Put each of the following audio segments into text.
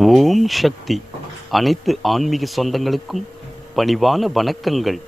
ஓம் சக்தி. அனைத்து ஆன்மீக சொந்தங்களுக்கும் பணிவான வணக்கங்கள்.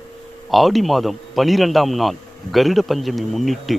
ஆடி மாதம் பனிரெண்டாம் நாள் கருட பஞ்சமி முன்னிட்டு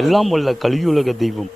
எல்லாம் வல்ல கலியுலக தெய்வம்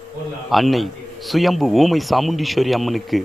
அன்னை சுயம்பு ஊமை சாமுண்டீஸ்வரி அம்மனுக்கு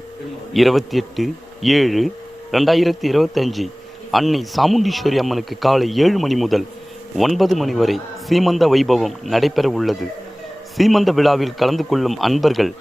இருபத்தி எட்டு ஏழு ரெண்டாயிரத்தி இருபத்தஞ்சு அன்னை சாமுண்டீஸ்வரி அம்மனுக்கு காலை ஏழு மணி முதல் ஒன்பது மணி வரை சீமந்த வைபவம் நடைபெற உள்ளது சீமந்த விழாவில் கலந்து கொள்ளும் அன்பர்கள்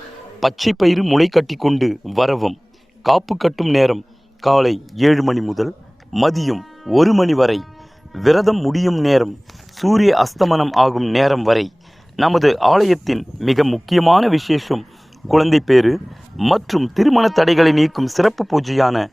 பச்சை பயிறு முளை கட்டி கொண்டு வரவும். காப்பு கட்டும் நேரம் காலை ஏழு மணி முதல் மதியம் ஒரு மணி வரை. விரதம் முடியும் நேரம் சூரிய அஸ்தமனம் ஆகும் நேரம் வரை. நமது ஆலயத்தின் மிக முக்கியமான விசேஷம் குழந்தை பேறு மற்றும் திருமண தடைகளை நீக்கும் சிறப்பு பூஜையான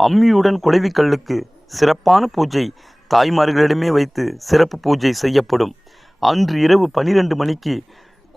அம்மியுடன் குளவிக்கல்லுக்கு சிறப்பான பூஜை தாய்மார்களிடமே வைத்து சிறப்பு பூஜை செய்யப்படும். அன்று இரவு பனிரெண்டு மணிக்கு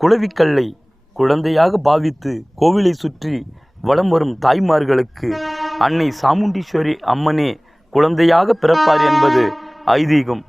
குளவிக்கல்லை குழந்தையாக பாவித்து கோவிலை சுற்றி வலம் வரும் தாய்மார்களுக்கு அன்னை சாமுண்டீஸ்வரி அம்மனே குழந்தையாக பிறப்பார் என்பது ஐதீகம்.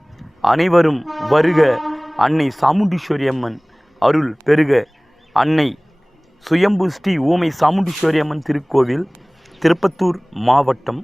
அனைவரும் வருக அன்னை சாமுண்டீஸ்வரி அம்மன் அருள் பெருக. அன்னை சுயம்பு ஸ்ரீ ஊமை சாமுண்டீஸ்வரி அம்மன் திருக்கோவில் திருப்பத்தூர் மாவட்டம்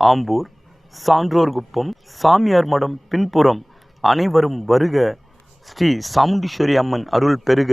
ஆம்பூர் சான்றோர்குப்பம் சாமியார் மடம் பின்புறம் அனைவரும் வருக. ஸ்ரீ சாமுண்டீஸ்வரி அம்மன் அருள் பெருக.